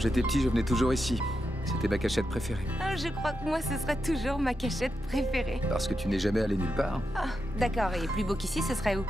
j'étais petit, je venais toujours ici. C'était ma cachette préférée. Ah, je crois que moi, ce sera toujours ma cachette préférée. Parce que tu n'es jamais allé nulle part. Ah, d'accord. Et plus beau qu'ici, ce serait où?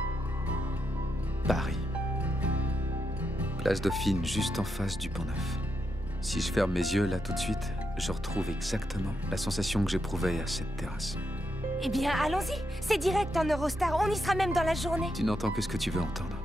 Paris. Place Dauphine, juste en face du Pont Neuf. Si je ferme mes yeux là tout de suite, je retrouve exactement la sensation que j'éprouvais à cette terrasse. Eh bien, allons-y. C'est direct en Eurostar. On y sera même dans la journée. Tu n'entends que ce que tu veux entendre.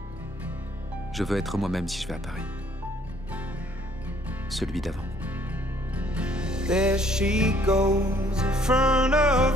Je veux être moi-même si je vais à Paris.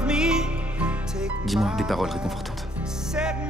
Me. Take Dis-moi des paroles réconfortantes.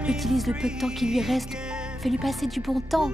Utilise le peu de temps qui lui reste. Fais-lui passer du bon temps.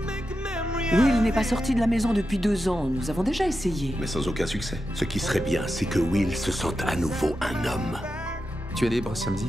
Will n'est pas sorti de la maison depuis deux ans. Nous avons déjà essayé. mais sans aucun succès. Ce qui serait bien, c'est que Will se sente à nouveau un homme. Tu es libre samedi?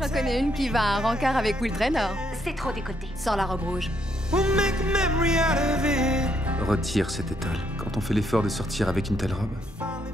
J'en connais une qui va à un rencard avec Will Traynor. C'est trop décolleté. Sans la robe rouge. We'll make Retire cette étale. Quand on fait l'effort de sortir avec une telle robe,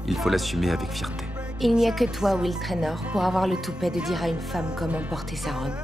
il faut l'assumer avec fierté. Il n'y a que toi, Will Traynor, pour avoir le toupet de dire à une femme comment porter sa robe.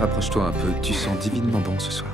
Rapproche-toi un peu, tu sens divinement bon ce soir.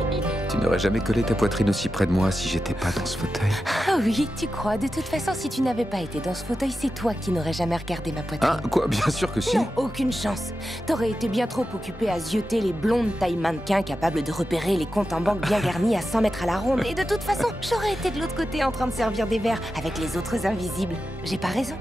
tu n'aurais jamais collé ta poitrine aussi près de moi si j'étais pas dans ce fauteuil. Ah oui, tu crois De toute façon, si tu n'avais pas été dans ce fauteuil, c'est toi qui n'aurais jamais regardé ma poitrine. Hein Quoi Bien sûr que si. Non, aucune chance. T'aurais été bien trop occupé à zioter les blondes tailles mannequins capables de repérer les comptes en banque bien garnis à 100 mètres à la ronde. Et de toute façon, j'aurais été de l'autre côté en train de servir des verres avec les autres invisibles. J'ai pas raison.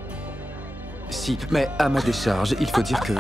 Si, mais à ma décharge, il faut dire que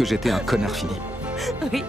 que j'étais un connard fini. Oui.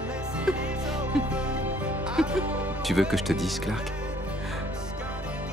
Tu veux que je te dise, Clark?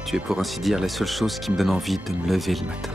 Tu es pour ainsi dire la seule chose qui me donne envie de me lever le matin.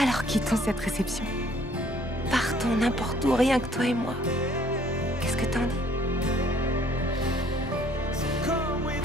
Alors quittons cette réception. Partons n'importe où, rien que toi et moi. Qu'est-ce que t'en dis?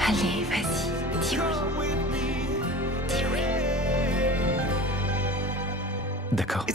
Allez, vas-y, dis oui. Dis oui. D'accord.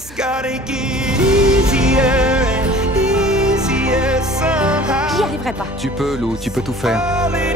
Pas. Tu peux, Lou, tu peux tout faire. Mais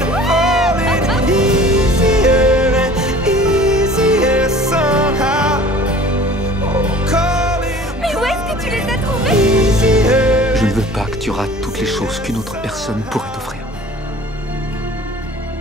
où est-ce que tu les as trouvés. Je ne veux pas que tu rates toutes les choses qu'une autre personne pourrait t'offrir.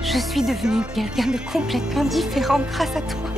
Je suis devenue quelqu'un de complètement différent grâce à toi.